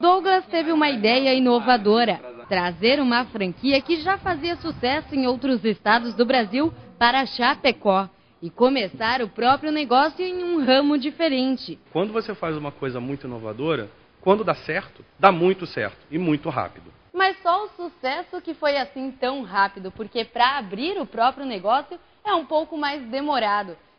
Douglas teve uma ideia inovadora: trazer uma franquia que já fazia sucesso em outros estados do Brasil para Chapecó e começar o próprio negócio em um ramo diferente. Quando você faz uma coisa muito inovadora, quando dá certo, dá muito certo e muito rápido. Mas só o sucesso que foi assim tão rápido, porque para abrir o próprio negócio é um pouco mais demorado.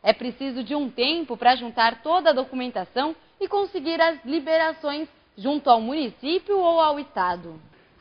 É preciso de um tempo para juntar toda a documentação e conseguir as liberações junto ao município ou ao estado.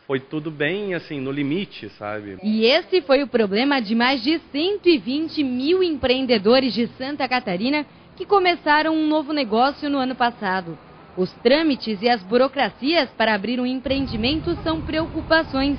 Foi tudo bem, assim, no limite, sabe? E esse foi o problema de mais de 120 mil empreendedores de Santa Catarina que começaram um novo negócio no ano passado. Os trâmites e as burocracias para abrir um empreendimento são preocupações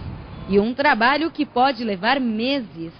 e um trabalho que pode levar meses.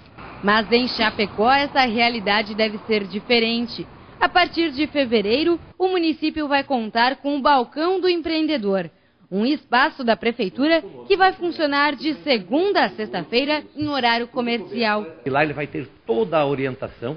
Mas em Chapecó, essa realidade deve ser diferente. A partir de fevereiro, o município vai contar com o Balcão do Empreendedor, um espaço da prefeitura que vai funcionar de segunda a sexta-feira em horário comercial. E lá ele vai ter toda a orientação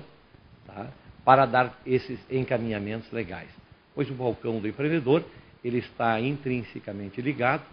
tá, para dar esses encaminhamentos legais. Pois o Balcão do Empreendedor ele está intrinsecamente ligado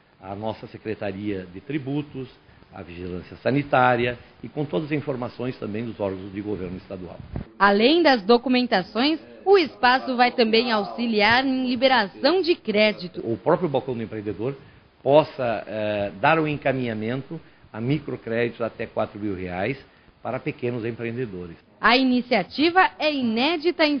à nossa Secretaria de Tributos, a vigilância sanitária e com todas as informações também dos órgãos de governo estadual. Além das documentações, o espaço vai também auxiliar em liberação de crédito. O próprio balcão do empreendedor possa eh, dar o um encaminhamento a microcréditos até 4 mil reais para pequenos empreendedores. A iniciativa é inédita em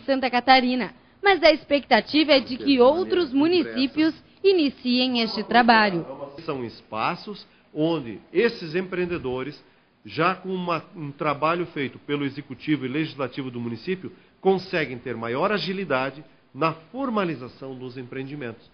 Santa Catarina, mas a expectativa é de que outros municípios iniciem este trabalho. São espaços onde esses empreendedores, já com uma, um trabalho feito pelo executivo e legislativo do município, conseguem ter maior agilidade na formalização dos empreendimentos.